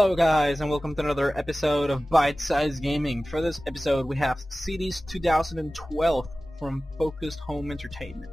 Hello guys and welcome to another episode of Bite Size Gaming. For this episode we have Cities 2012 from Focused Home Entertainment.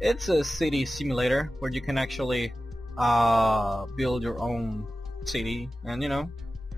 It's a city simulator where you can actually uh, build your own city and you know,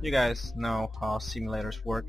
you guys know how simulators work.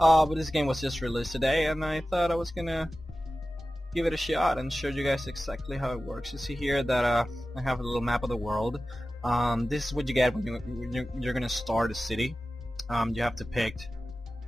Uh, but this game was just released today and I thought I was gonna give it a shot and show you guys exactly how it works. You see here that uh, I have a little map of the world um, this is what you get when, you, when you're, you're gonna start a city. Um, you have to pick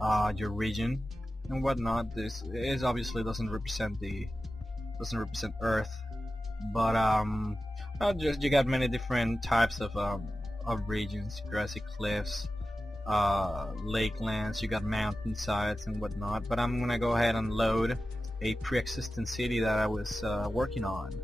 uh, your region and whatnot. This is obviously doesn't represent the doesn't represent Earth, but um, just you got many different types of um, of regions: grassy cliffs, uh, lakelands. You got mountainsides and whatnot. But I'm gonna go ahead and load a pre-existing city that I was uh, working on,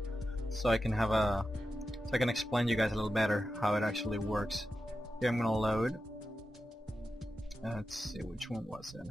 so I can have a so I can explain to you guys a little better how it actually works. Here I'm gonna load. Let's see, which one was it?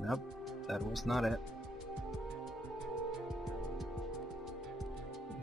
Nope, that was not it.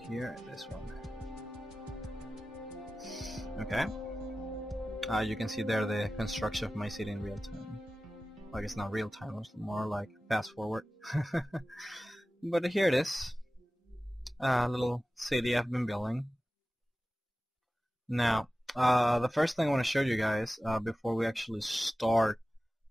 Here, this one. Okay. Uh, you can see there the construction of my city in real time. Like it's not real time, it's more like fast forward. but here it is uh, little city I've been building. Now, uh, the first thing I want to show you guys uh, before we actually start,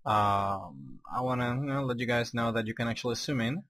um, I want to you know, let you guys know that you can actually zoom in,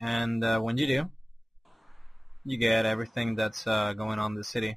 and uh, when you do, you get everything that's uh, going on in the city.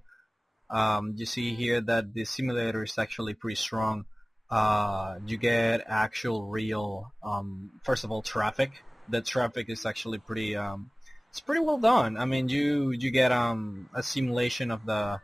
Um, you see here that the simulator is actually pretty strong. Uh, you get actual real, um, first of all, traffic. The traffic is actually pretty um, it's pretty well done. I mean, you you get um a simulation of the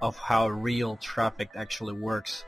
of how real traffic actually works.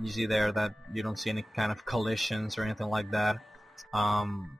You see there that you don't see any kind of collisions or anything like that. Um,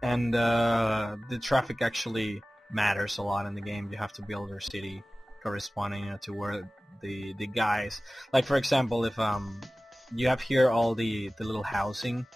and uh, the traffic actually matters a lot in the game. You have to build your city corresponding you know, to where the the guys, like for example, if um you have here all the the little housing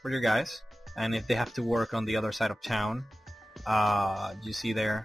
for your guys, and if they have to work on the other side of town, uh, you see there,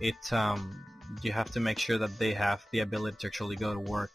it um, you have to make sure that they have the ability to actually go to work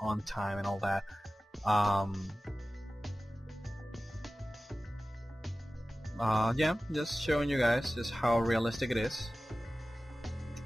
on time and all that. Um, uh, yeah, just showing you guys just how realistic it is.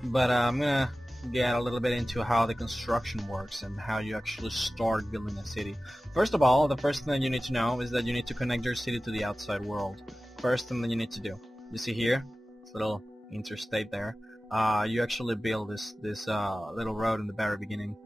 But uh, I'm gonna get a little bit into how the construction works and how you actually start building a city. First of all, the first thing you need to know is that you need to connect your city to the outside world. First thing that you need to do, you see here, this little interstate there, uh, you actually build this this uh, little road in the very beginning,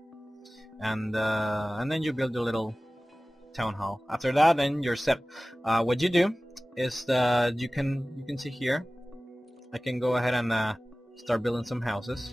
and uh, and then you build your little town hall. After that, then you're set. Uh, what you do is that you can you can see here, I can go ahead and uh, start building some houses.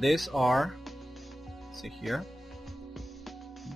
These are, see here,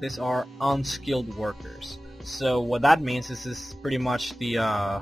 these are unskilled workers. So what that means is this is pretty much the uh,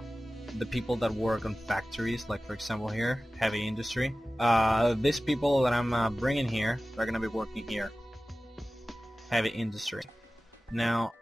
the people that work on factories, like for example here, heavy industry. Uh, these people that I'm uh, bringing here are gonna be working here, heavy industry. Now,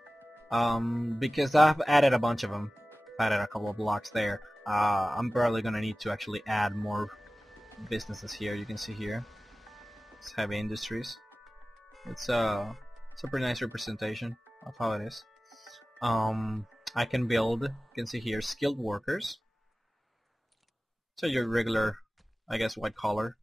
um, because I've added a bunch of them, I've added a couple of blocks there. Uh, I'm probably gonna need to actually add more businesses here. You can see here it's heavy industries. It's a it's a pretty nice representation of how it is. Um, I can build. You can see here skilled workers. So your regular, I guess, white collar.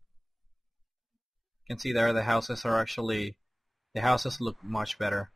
You can see there the houses are actually the houses look much better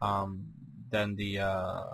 um, than the uh,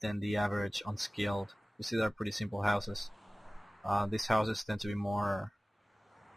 than the average unskilled. You see, they're pretty simple houses. Uh, these houses tend to be more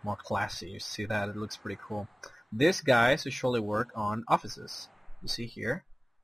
more classy. You see that? It looks pretty cool. These guys usually work on offices. You see here?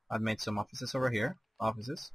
I've made some offices over here. Offices.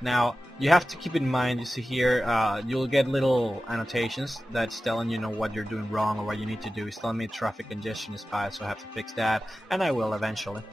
Now, you have to keep in mind, you see here, uh, you'll get little annotations that's telling you know what you're doing wrong or what you need to do. It's telling me traffic congestion is bad, so I have to fix that, and I will eventually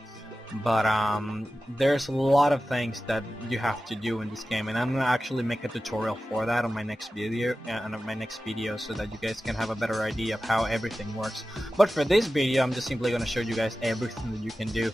but um, there's a lot of things that you have to do in this game and I'm gonna actually make a tutorial for that on my next video uh, on my next video so that you guys can have a better idea of how everything works. But for this video I'm just simply gonna show you guys everything that you can do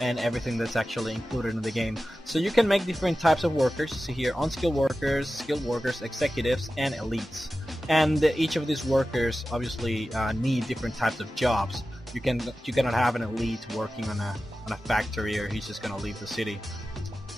and everything that's actually included in the game. So you can make different types of workers. See here unskilled workers skilled workers executives and elites. And each of these workers obviously uh, need different types of jobs. You can you cannot have an elite working on a on a factory or he's just gonna leave the city.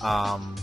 Um,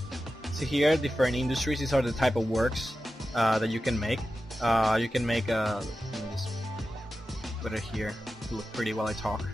so here, different industries. These are the type of works uh, that you can make. Uh, you can make a. Let me just put it here look pretty while I talk.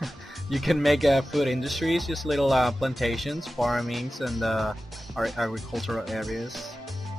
you can make uh, food industries, just little uh, plantations, farmings, and uh, agricultural areas.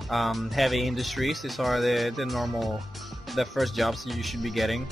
Um, heavy industries. These are the the normal, the first jobs you should be getting.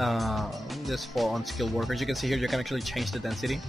Uh, this for unskilled workers. You can see here you can actually change the density.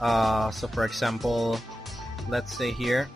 Uh, so for example, let's say here,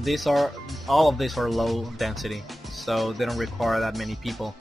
these are all of these are low density, so they don't require that many people,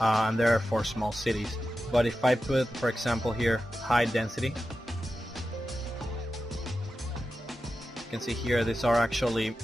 uh, and they're for small cities. But if I put, for example, here high density, you can see here these are actually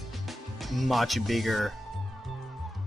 much bigger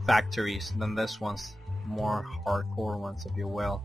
factories than this ones, more hardcore ones, if you will,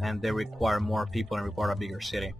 and they require more people and require a bigger city.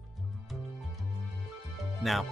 Now,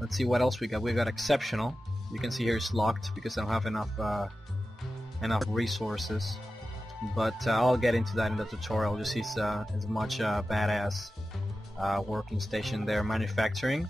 let's see what else we got. We've got exceptional. You can see here it's locked because I don't have enough uh, enough resources. But uh, I'll get into that in the tutorial. Just see uh, as much uh, badass uh, working station there. Manufacturing,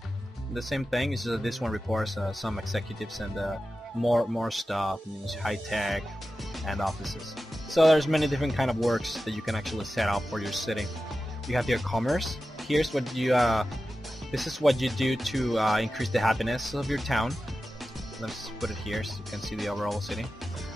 the same thing. Is just this one requires uh, some executives and uh, more more stuff, high tech and offices. So there's many different kind of works that you can actually set up for your city. You have your commerce. Here's what you uh, this is what you do to uh, increase the happiness of your town. Let's put it here so you can see the overall city.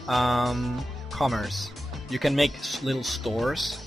Um, commerce. You can make little stores.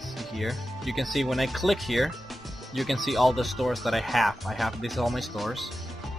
See here. You can see when I click here, you can see all the stores that I have. I have these all my stores,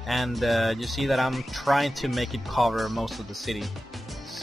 and uh, you see that I'm trying to make it cover most of the city.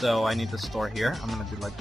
So I need the store here. I'm gonna do like,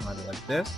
I'm gonna do like this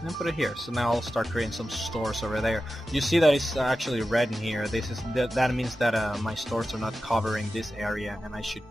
and put it here. So now I'll start creating some stores over there. You see that it's actually red in here. This is th that means that uh, my stores are not covering this area, and I should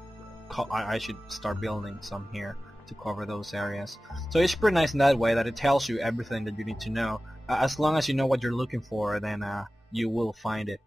I should start building some here to cover those areas. So it's pretty nice in that way that it tells you everything that you need to know. Uh, as long as you know what you're looking for, then uh, you will find it.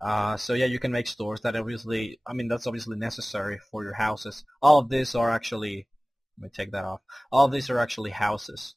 Uh, so yeah, you can make stores that obviously, I mean, that's obviously necessary for your houses. All of these are actually, let me take that off. All of these are actually houses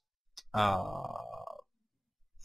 uh,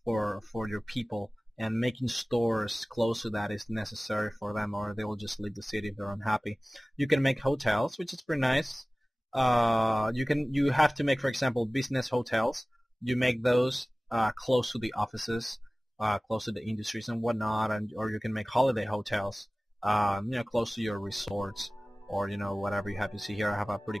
for for your people and making stores close to that is necessary for them or they will just leave the city if they're unhappy. You can make hotels, which is pretty nice. Uh, you can you have to make, for example, business hotels. You make those uh, close to the offices, uh, close to the industries and whatnot, and or you can make holiday hotels, um, you know, close to your resorts or you know whatever you have. to see here, I have a pretty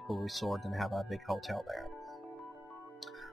cool resort and have a big hotel there.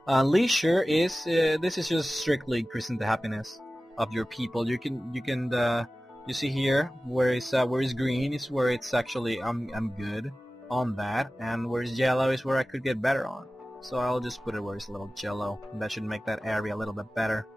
Uh, leisure is uh, this is just strictly increasing the happiness of your people. You can you can uh, you see here where it's uh, where it's green is where it's actually I'm I'm good on that, and where it's yellow is where I could get better on. So I'll just put it where it's a little yellow. That should make that area a little bit better.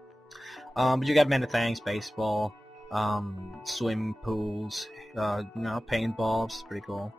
Um, but you got many things: baseball, um, swimming pools, uh, you know, paintballs. Pretty cool.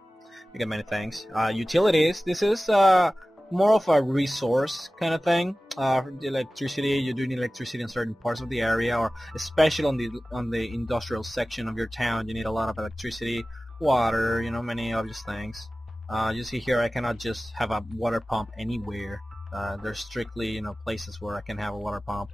You got many things. Uh, utilities. This is uh, more of a resource kind of thing. Uh, electricity, you do need electricity in certain parts of the area, or especially on the on the industrial section of your town, you need a lot of electricity, water, you know, many obvious things. Uh, you see here, I cannot just have a water pump anywhere. Uh, there's strictly, you know, places where I can have a water pump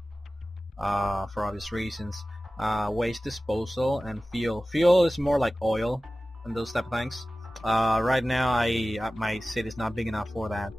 uh, for obvious reasons. Uh, waste disposal and fuel. Fuel is more like oil and those type of things. Uh, right now, I uh, my city is not big enough for that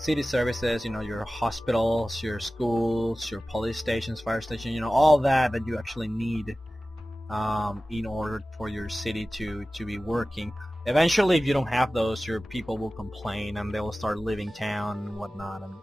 city services, you know, your hospitals, your schools, your police stations, fire stations, you know, all that that you actually need um, in order for your city to, to be working. Eventually, if you don't have those, your people will complain and they will start leaving town and whatnot, and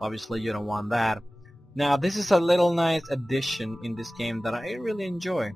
obviously you don't want that. Now, this is a little nice addition in this game that I really enjoy.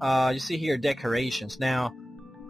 Uh, you see here decorations. Now,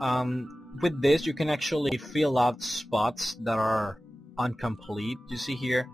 um, with this, you can actually fill out spots that are incomplete. You see here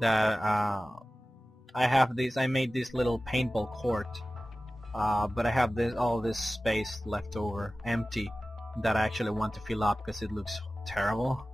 that uh, I have this. I made this little paintball court, uh, but I have this all this space left over, empty, that I actually want to fill up because it looks terrible.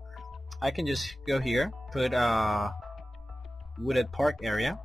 I can just go here, put a uh, wooded park area,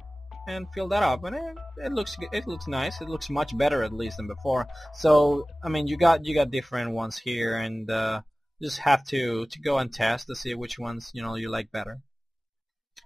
and fill that up, and it, it looks it looks nice. It looks much better at least than before. So I mean, you got you got different ones here, and uh, just have to to go and test to see which ones you know you like better.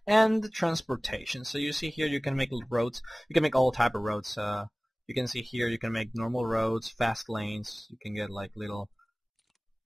And transportation. So you see here you can make roads. You can make all type of roads uh, you can see here you can make normal roads fast lanes. You can get like little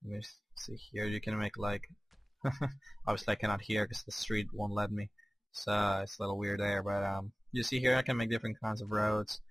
let me see here. You can make like obviously I cannot hear because the street won't let me. So it's a little weird there but um you see here I can make different kinds of roads.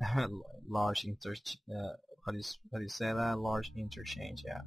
Large inter uh, how do you how do you say that? Large interchange yeah.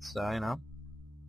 So you know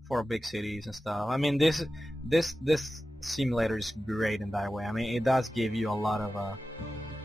for big cities and stuff. I mean this this this simulator is great in that way. I mean it does give you a lot of uh,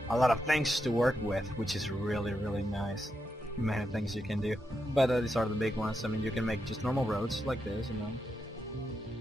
a lot of things to work with which is really really nice. Many things you can do. But uh, these are the big ones. I mean you can make just normal roads like this you know.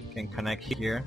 You can connect here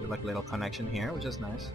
do like little connection here which is nice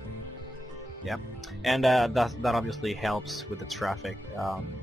yeah and uh, that, that obviously helps with the traffic um,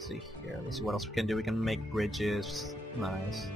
let's see here let's see what else we can do. We can make bridges nice.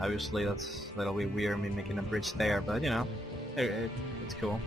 Obviously that's a little bit weird me making a bridge there but you know it, it, it's cool.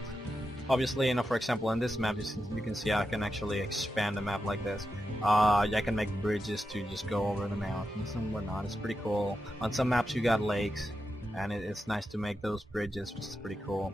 Obviously you know for example in this map you can see I can actually expand the map like this. Uh, I can make bridges to just go over the mountains and whatnot. It's pretty cool. On some maps you got lakes and it, it's nice to make those bridges which is pretty cool.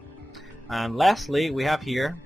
And lastly we have here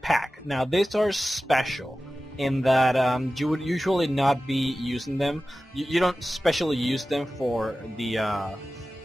pack. Now these are special in that um, you would usually not be using them. You, you don't specially use them for the uh,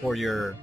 for your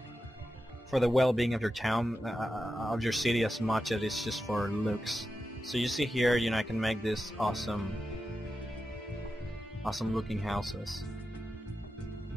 for the well-being of your town uh, uh, of your city as much as it's just for looks. So you see here, you know, I can make this awesome, awesome looking houses.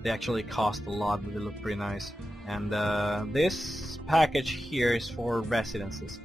They actually cost a lot, but they look pretty nice. And uh, this package here is for residences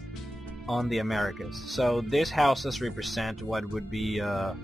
on the Americas. So these houses represent what would be, uh,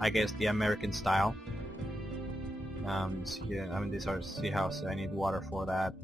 I guess, the American style. Um, I mean, these are sea houses. I need water for that.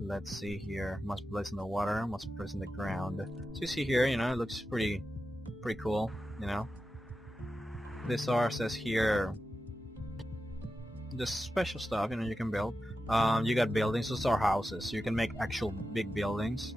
Let's see here. Must place in the water. Must place in the ground. So you see here, you know, it looks pretty, pretty cool. You know, this R says here, the special stuff. You know, you can build. Um, you got buildings. Those are houses. So you can make actual big buildings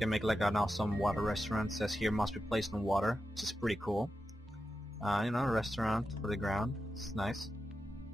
can make like an awesome water restaurant. It says here must be placed on water, which is pretty cool. Uh, you know, a restaurant for the ground. It's nice.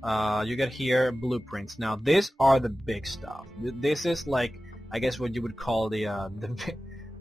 Uh, you get here blueprints. Now these are the big stuff. This is like I guess what you would call the uh, the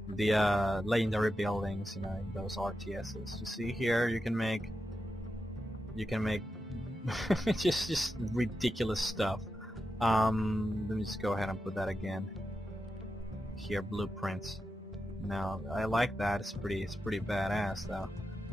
the uh, legendary buildings. You know, those RTSs. You see here, you can make you can make just just ridiculous stuff. Um, let me just go ahead and put that again here blueprints. Now I like that. It's pretty. It's pretty badass though.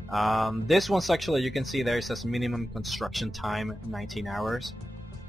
Um, this one's actually you can see there it says minimum construction time 19 hours.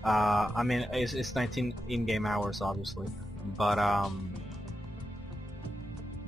Uh, I mean it's, it's 19 in-game hours obviously, but um,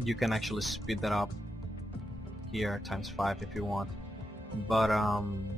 you can actually speed that up here times five if you want. But um,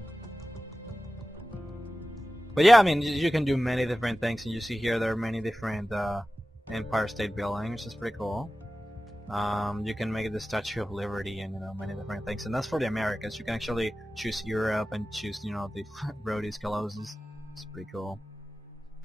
but yeah, I mean you can do many different things, and you see here there are many different uh, Empire State Building, which is pretty cool. Um, you can make the Statue of Liberty and you know many different things, and that's for the Americas. You can actually choose Europe and choose you know the Rhodes Colossus. It's pretty cool.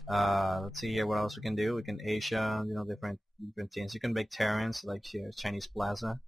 Uh, let's see here what else we can do. We can Asia, you know, different different things. You can make terrains like here, Chinese Plaza.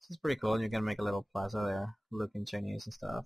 This is pretty cool. You can make a little plaza there, looking Chinese and stuff.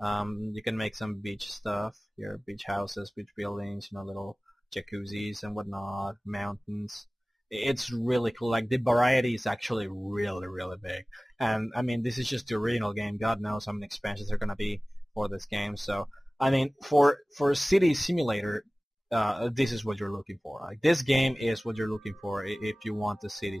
Um, you can make some beach stuff here, beach houses, beach buildings, you know, little jacuzzis and whatnot, mountains. It's really cool. Like the variety is actually really, really big. And I mean, this is just the original game. God knows how many expansions are gonna be for this game. So I mean, for for a city simulator, uh, this is what you're looking for. Like this game is what you're looking for if you want the city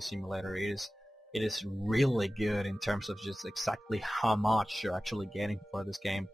simulator. It is it is really good in terms of just exactly how much you're actually getting for this game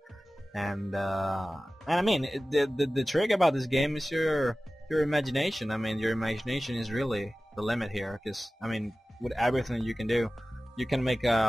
and uh, and I mean the, the the trick about this game is your your imagination. I mean your imagination is really the limit here because I mean with everything you can do, you can make a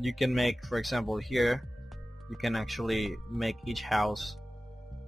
you can make for example here you can actually make each house.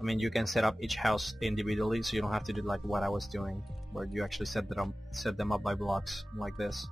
I mean you can set up each house individually, so you don't have to do like what I was doing, where you actually set them set them up by blocks like this.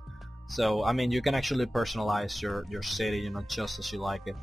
So I mean you can actually personalize your your city, you know, just as you like it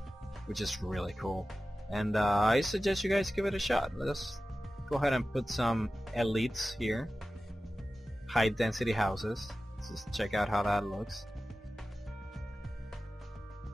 which is really cool. And uh, I suggest you guys give it a shot. Let's go ahead and put some elites here. High density houses. Let's just check out how that looks.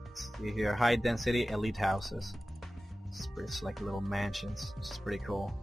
Let's see here, high density elite houses. It's pretty it's like little mansions, is pretty cool.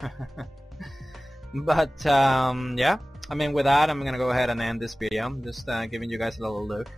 but um, yeah, I mean, with that, I'm gonna go ahead and end this video. Just uh, giving you guys a little look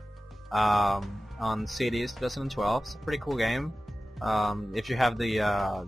um, on Cities 2012. It's a pretty cool game. Um, if you have the uh,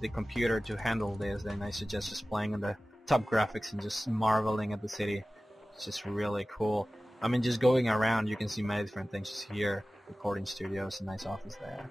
the computer to handle this, then I suggest just playing on the top graphics and just marveling at the city. It's just really cool. I mean, just going around, you can see many different things just here. Recording studios, a nice office there.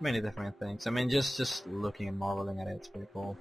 Many different things. I mean, just just looking and marveling at it, it's pretty cool.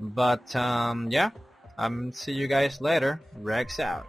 But um, yeah, um, see you guys later. Rhexx out.